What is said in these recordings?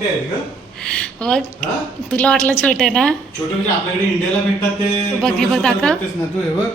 मोठे आहेत ग तुला वाटलं छोटे ना? छोटे म्हणजे आपल्याकडे इंडियाला भेटतात ते बघ, हे बघ, तेवढं दाखव. बघतेस ना तू हे बघ.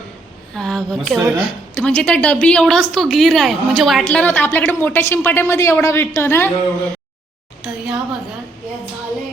हा बघ मस्त आहे केवढं ना? ते म्हणजे त्या डबी एवढाच तो गिर आहे. म्हणजे वाटला. नव्हता आपल्याकडे मोठ्या शिंपाट्यामध्ये एवढा भेटतो ना? एवढं- एवढं. तर या बघा या झाले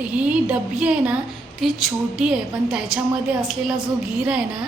ही डबी आहे ना ती छोटी आहे पण त्याच्यामध्ये असलेला जो गिर आहे ना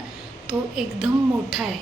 तो एकदम मोठा आहे.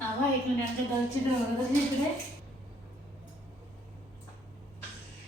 आवा एक मिनिट आमच्या दलची तर इकडे.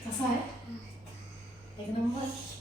कसा आहे. एक नंबर.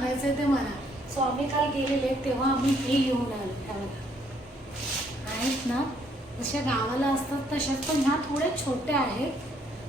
जे म्हणायचं आहे ते म्हणा सो आम्ही काल गेलेले तेव्हा आम्ही हे घेऊन आलो ह्या आहेत ना? जशा गावाला असतात तशाच पण ह्या थोड्या छोट्या आहेत.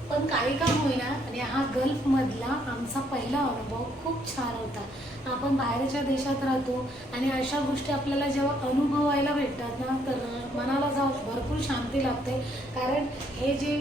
पण काही का होईना. आणि हा गल्फमधला आमचा पहिला अनुभव खूप छान होता. आपण बाहेरच्या देशात राहतो आणि अशा गोष्टी आपल्याला जेव्हा अनुभवायला भेटतात ना तर मनाला जाऊ भरपूर शांती लागते कारण हे जे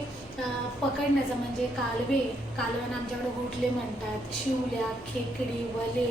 पकडण्याचं म्हणजे कालवे कालव्यानं आमच्याकडे गुटले म्हणतात शिवल्या खेकडी वले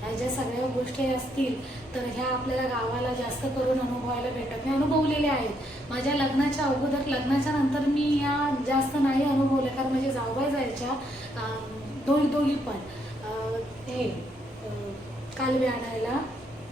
ह्या ज्या सगळ्या गोष्टी असतील तर ह्या आपल्याला गावाला जास्त करून अनुभवायला भेटत मी अनुभवलेल्या आहेत. माझ्या लग्नाच्या अगोदर लग्नाच्या नंतर मी ह्या जास्त नाही अनुभवल्या कारण माझ्या जाऊबाई जायच्या दोघी दोघी पण हे कालवे आणायला.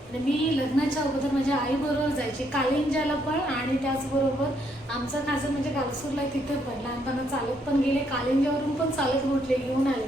आणि मी लग्नाच्या अगोदर माझ्या आईबरोबर जायची कालिंजाला पण आणि त्याचबरोबर आमचं खासं म्हणजे गावसूरला आहे तिथे पण लहानपणा चालत पण गेले कालिंजावरून पण चालत उठले घेऊन आले.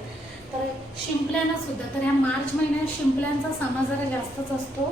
तर शिंपल्यांना सुद्धा तर ह्या मार्च महिन्यात शिंपल्यांचा सामा जरा जास्तच असतो.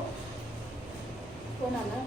कोणाला?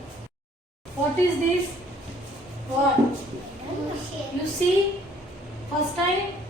What is this what you see first time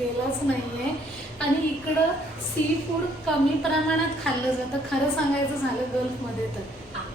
गेलाच नाहीये. आणि इकडं सी फूड कमी प्रमाणात खाल्लं जातं. खरं सांगायचं झालं गल्फमध्ये तर.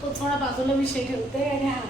तो थोडा बाजूला विषय ठेवते आणि हा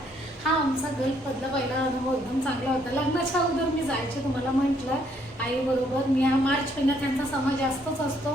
हा आमचा गल्फमधला पहिला अनुभव एकदम चांगला होता. लग्नाच्या अगोदर मी जायचे तुम्हाला म्हटलं. आईबरोबर मी हा मार्च महिन्यात त्यांचा समाज जास्तच असतो.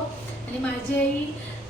आणि माझी आई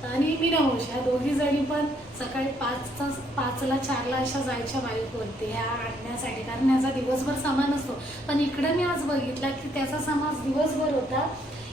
आणि मी नवोश ह्या दोघी जणी पण सकाळी पाचचा पाचला चारला अशा जायच्या बाईकवरती ह्या आणण्यासाठी. कारण ह्याचा दिवसभर सामान असतो. पण इकडं मी आज बघितला की त्याचा समाज दिवसभर होता.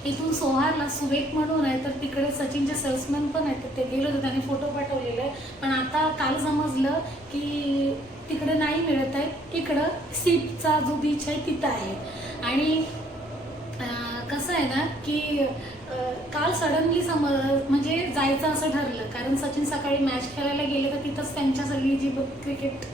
इथून सोहारला सुवेक म्हणून आहे तर तिकडे सचिनचे सेल्समॅन पण आहेत तर ते गेले होते त्यांनी फोटो पाठवलेले. आहे. पण आता काल समजलं की तिकडे नाही मिळत आहे. इकडं सीपचा जो बीच आहे तिथं आहे. आणि कसं आहे ना की काल सडनली सम म्हणजे जायचं असं ठरलं. कारण सचिन सकाळी मॅच खेळायला गेले तर तिथंच त्यांच्या सगळी जी क्रिकेट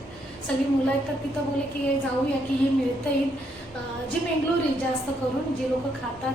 सगळी मुलं आहेत तर तिथं बोले की जाऊया की हे मिळतं येईल. जी मेंगलोरी जास्त करून जी लोक खातात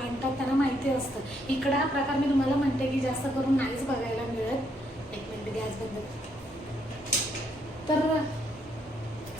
आणतात त्यांना माहिती असतं. इकडं हा प्रकार मी तुम्हाला म्हणते की जास्त करून नाहीच बघायला मिळत. एक मिनिट गॅस बंद तर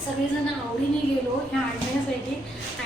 सगळेजण आवडीने गेलो ह्या आणण्यासाठी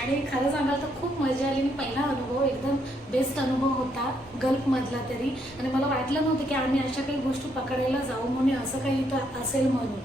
आणि खरं सांगाल तर खूप मजा आली. आणि पहिला अनुभव एकदम बेस्ट अनुभव होता गल्फमधला तरी. आणि मला वाटलं नव्हतं की आम्ही अशा काही गोष्टी पकडायला जाऊ. म्हणून असं काही इथं असेल म्हणून.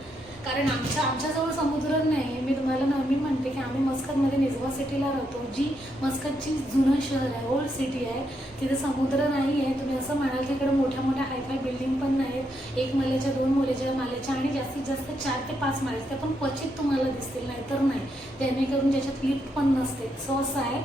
कारण आमच्या आमच्याजवळ समुद्र नाही मी तुम्हाला नेहमी म्हणते की आम्ही मस्कतमध्ये निजवा सिटीला राहतो. जी मस्कतची जुनं शहर आहे ओल्ड सिटी आहे तिथे समुद्र नाही आहे तुम्ही असं म्हणाल की इकडे मोठ्या मोठ्या हायफाय बिल्डिंग पण नाहीत एक मल्याच्या दोन मुलेच्या माल्याच्या आणि जास्तीत जास्त चार ते पाच माळ्याच्या त्या पण क्वचित तुम्हाला दिसतील नाहीतर नाही. जेणेकरून ज्याच्यात लिफ्ट पण नसते. सो असं आहे.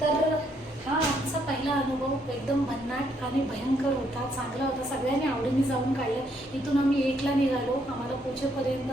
तर हा आमचा पहिला अनुभव एकदम भन्नाट आणि भयंकर होता. चांगला होता. सगळ्यांनी आवडीने जाऊन काढलं. इथून आम्ही एकला निघालो. आम्हाला पोचेपर्यंत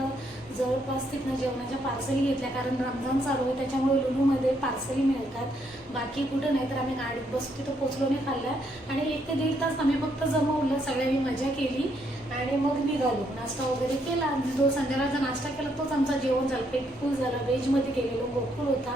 जवळपास तिथनं जेवणाच्या पार्सली घेतल्या. कारण रमजान चालू आहे. त्याच्यामुळे लुलूमध्ये पार्सली मिळतात. बाकी कुठं नाही तर आम्ही गाडीत बसू तिथं पोचलो नाही खाल्ल्या आणि एक ते दीड तास आम्ही फक्त जमवलं. सगळ्यांनी मजा केली. आणि मग निघालो. नाश्ता वगैरे केला. जो संध्याकाळचा नाश्ता केला तोच आमचा जेवण झालं. पेट फुल झाला. व्हेजमध्ये केलेलो गोकुळ होता.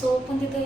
सो पण तिथे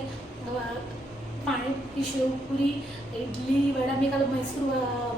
पाणी शेवपुरी इडली वडा मी काल मैसूर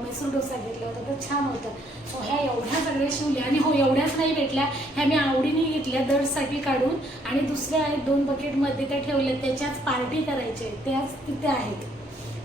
मैसूर डोसा घेतला होता तर छान होता. सो ह्या एवढ्या सगळ्या शिवल्या आणि हो एवढ्याच नाही भेटल्या ह्या मी आवडीने घेतल्या दरसाठी काढून आणि दुसऱ्या आहेत दोन बकेटमध्ये त्या ठेवल्या त्याच्याच पार्टी करायचे त्याच तिथे आहेत.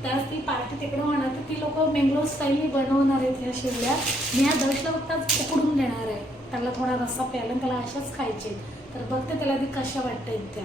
त्याच ती पार्टी तिकडे होणार तर ती लोक मेंगलोर स्टाईलनी बनवणार आहेत ह्या शिवल्या. मी ह्या दशला फक्त उकडून देणार आहे. त्याला थोडा रस्सा प्यायला त्याला अशाच खायचे तर बघते त्याला ती कशा वाटतात त्या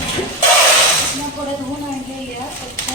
मग थोड्या धुवून आणलेली आहे स्वच्छ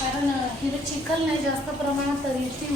कारण अं, हिला चिखल नाही जास्त प्रमाणात तरी ती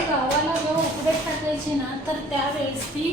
गावाला जेव्हा उकडेत टाकायची ना तर त्यावेळेस ती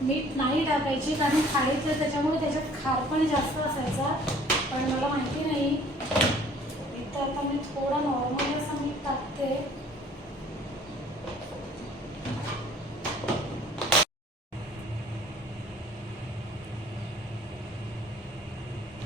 मीठ नाही टाकायची कारण खायचं त्याच्यामुळे त्याच्यात खार पण जास्त असायचा. पण मला माहिती नाही. इथं आता मी थोडं नॉर्मल असं मीठ टाकते.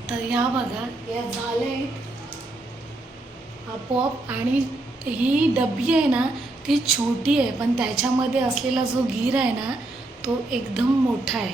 तर या बघा या झालंय आपोआप. आणि ही डबी आहे ना ती छोटी आहे पण त्याच्यामध्ये असलेला जो गीर आहे ना तो एकदम मोठा आहे.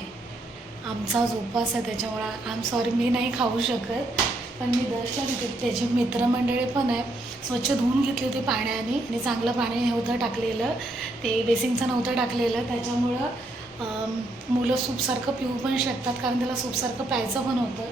आमचा जोपास आहे त्याच्यामुळं आम सॉरी मी नाही खाऊ शकत. पण मी दर्शन देते त्याची मित्रमंडळी पण आहे. स्वच्छ धुवून घेतली होती पाण्याने आणि चांगलं पाणी नव्हतं टाकलेलं. ते बेसिंगचं नव्हतं टाकलेलं. त्याच्यामुळं मुलं सूपसारखं पिऊ पण शकतात कारण त्याला सूपसारखं प्यायचं पण होतं.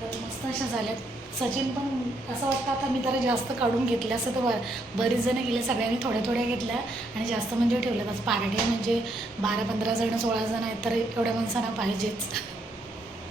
तर मस्त अशा झाल्यात. सचिन पण असं वाटतं आता मी जरा जास्त काढून घेतल्या असं तर बरीच जणं गेले सगळ्यांनी थोड्या थोड्या घेतल्या आणि जास्त म्हणजे ठेवल्यात. आज पार्टी म्हणजे बारा पंधरा जण सोळा जण आहेत तर एवढ्या माणसांना पाहिजेच.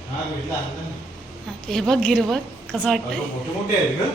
हा बघ गिर बघ कसं ग.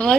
बघ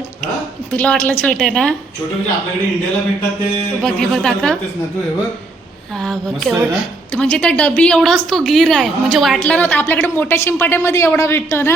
तुला वाटलं छोटे ना? छोटे म्हणजे आपल्याकडे इंडियाला भेटतात ते बघ, हे बघ, दाखव. हे बघ. हा म्हणजे त्या डबी एवढाच तो गिर आहे हा, म्हणजे वाटला नव्हता आपल्याकडे मोठ्या शिंपाट्यामध्ये एवढा भेटतो ना.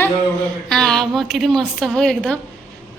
हा मग किती मस्त बघ एकदम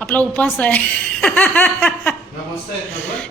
आपला उपास आहे हा.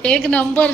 एक नंबर?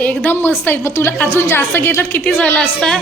एकदम मस्त आहे मग तुला अजून जास्त घेतलं किती झालं असतं? हा?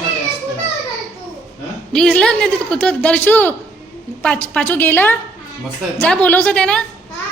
गिजलं नाही तिथं कुठं दर्शू पाच पाचू गेला जा? बोलवचं ते ना हा?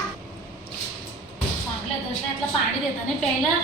चांगल्या दर्शनातलं पाणी देता नाही प्यायला.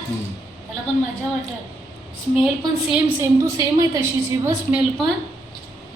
त्याला पण मजा वाटत स्मेल पण सेम सेम टू सेम आहे तशीच ही बघ स्मेल पण.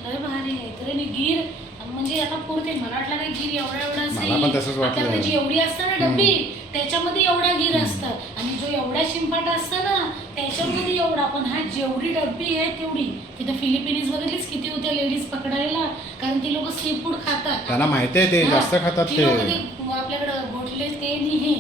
लय भारी आहे. तर आणि गीर म्हणजे आता पुरते मला वाटलं काय गीर एवढा एवढा मला पण तसंच वाटलं. आपल्याकडे जी एवढी असतं ना डब्बी त्याच्यामध्ये एवढा गीर असतं. आणि जो एवढा शिंपाट असतं ना त्याच्यामध्ये एवढा. पण हा जेवढी डब्बी आहे तेवढी. तिथे फिलिपिनीज बघितलीच किती होत्या लेडीज पकडायला? कारण ती लोक सी फूड खातात. त्यांना माहिती आहे ते हा, जास्त खातात ती ते लोकं ते. आपल्याकडं घोटले ते आणि हे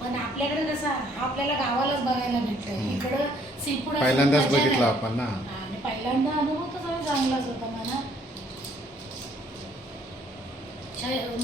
पण आपल्याकडे कसं हा आपल्याला गावालाच बघायला भेटतं इकडं पहिल्यांदाच बघितलं आपण ना. आणि पहिल्यांदा अनुभव तर सगळं चांगलाच होता मला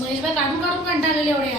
महेशबाई काढून काढून कंटाळलेले एवढ्या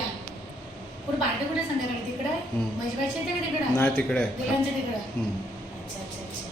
कुठे पार्टी कुठे संध्याकाळी? तिकडे? हम्म. महेशबाईच्या इथे का तिकडं? नाही तिकडे. दिलांच्या तिकडं? हम्म. अच्छा अच्छा अच्छा.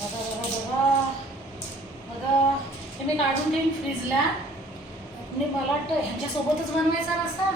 बघा बघा बघा. बघा. हे मी काढून ठेवीन फ्रीजला. मी मला वाटतं ह्यांच्यासोबतच बनवायचा रस्सा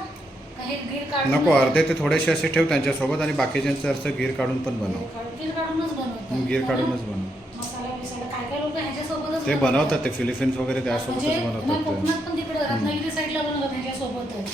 का हे काढून नको अर्धे ते थोडेसे असे ठेव त्यांच्यासोबत आणि बाकीच्यांचं असं गीर काढून पण बनव. गीर काढूनच बनवतात. हम्म, गीर काढूनच बनव मसाला बिसाला काय काय लोक ह्याच्यासोबतच ते बनवतात. ते फिलिपिन्स वगैरे त्यासोबतच म्हणजे ना, बनवतात ते. कोकणात पण तिकडे रत्नागिरी साईडला बनवतात ह्याच्यासोबतच.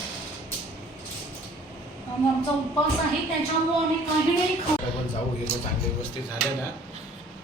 आणि आमचा उपवास आहे त्याच्यामुळे आम्ही काही नाही खाऊ. आपण जाऊ हे जर चांगले व्यवस्थित झाले ना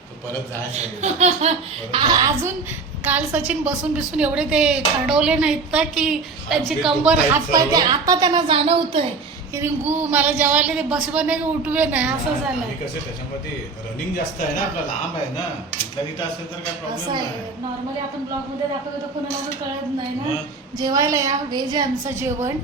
तर परत जायचं परत आ- अजून काल सचिन बसून बिसून एवढे ते खरडवले नाहीत ना की त्यांची कंबर दुखतायत हात पाय ते. आता त्यांना जाणवतंय. की रिंकू मला जेवायला ते बसवा नाही का? उठवे नाही असं आणि झालंय कसं त्याच्यामध्ये रनिंग जास्त आहे ना आपला लांब आहे ना. तिथं असेल तर काय असं प्रॉब्लेम आहे. नाही. नॉर्मली आपण ब्लॉगमध्ये दाखवतो तर कोणाला पण कळत नाही ना. मग? जेवायला या. व्हेज आहे आमचं जेवण.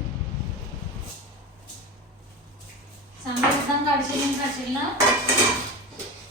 चांगलं छान काढशील खाशील ना?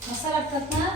मस्त लागतात ना?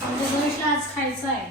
म्हणजे गणेशला आज खायचं आहे.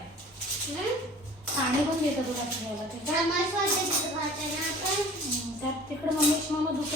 हं? पाणी पण देतं तुला ठेवायला ते. हम्म, त्यात तिकडे महेश मामा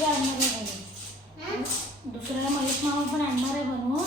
दुसरा आणणार आहे बनवून हं? दुसऱ्याला महेश मामा पण आणणार आहे बनवून?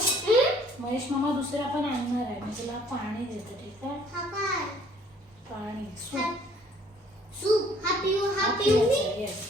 महेश मामा दुसऱ्या पण आणणार आहे मी तुला पाणी देतो ठीक आहे? पाणी सूप सूप. हा पिऊ हा पिऊ मी येस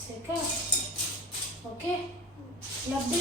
ठीक आहे ओके लब्बी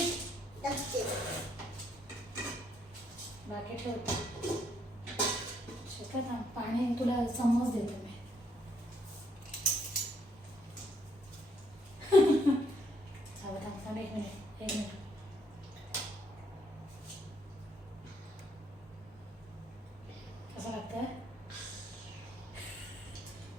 लागते. बाकी ठेवतो थांब. पाणी तुला चम्मच देतो मी थांब थांब थांब एक मिनिट एक मिनिट कसं लागतंय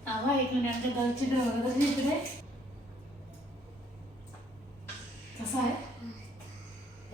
थांबा एक मिनिट आमच्या दलची इकडे कसा आहे?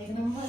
एक नंबर.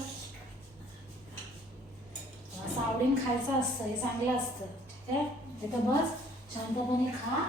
असं आवडीन खायचं असतं हे चांगलं असतं. ठीक आहे? तिथं बस शांतपणे खा.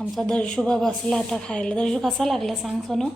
आमचा दर्शुबा बसला आता खायला. दर्शू कसा लागला सांग सोनू?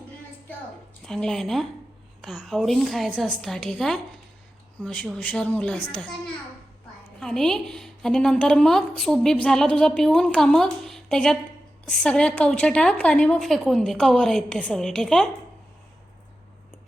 चांगला आहे ना? का? आवडीन खायचं असतं ठीक आहे? मग अशी हुशार मुलं असतात. आणि आणि नंतर मग सूप बीप झाला तुझा पिऊन का मग? त्याच्यात सगळ्या कवच्या टाक आणि मग फेकून दे. कवर आहेत ते सगळे ठीक आहे?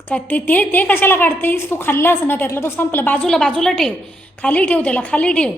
का ते ते ते कशाला काढतेस? तू खाल्लास ना त्यातलं तो संपला. बाजूला बाजूला ठेव. खाली ठेव त्याला खाली ठेव.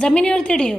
जमिनीवरती ठेव.